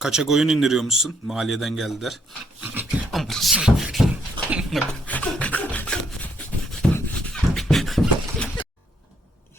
Kaçak oyun indiriyormuşsun. Maliyeden geldiler.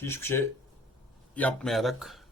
Hiçbir şey yapmayarak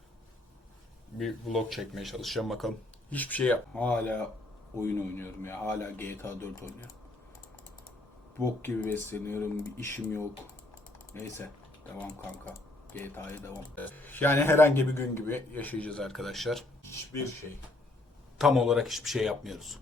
bir vlog çekmeye çalışacağım bakalım. Hiçbir şey yap. Hala oyun oynuyorum ya. Hala GTA 4 oynuyorum. Bok gibi besleniyorum. Bir işim yok. Neyse. Devam kanka. GTA'ya devam. Yani herhangi bir gün gibi yaşayacağız arkadaşlar. Hiçbir şey. Tam olarak hiçbir şey yapmıyoruz.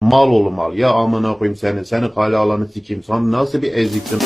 Mal oğlu mal. Ya amına koyayım seni. Seni kale alanı sikeyim. Sen nasıl bir eziksin?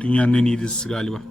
Dünyanın en iyi dizisi galiba.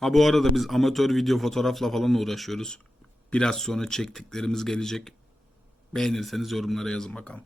Ha bu arada biz amatör video fotoğrafla falan uğraşıyoruz. Biraz sonra çektiklerimiz gelecek. Beğenirseniz yorumlara yazın bakalım.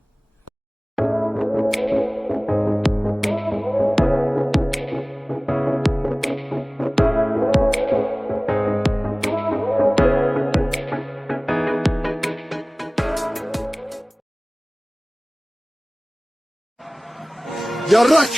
Yarrak!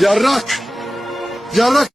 Yarrak! Yarrak!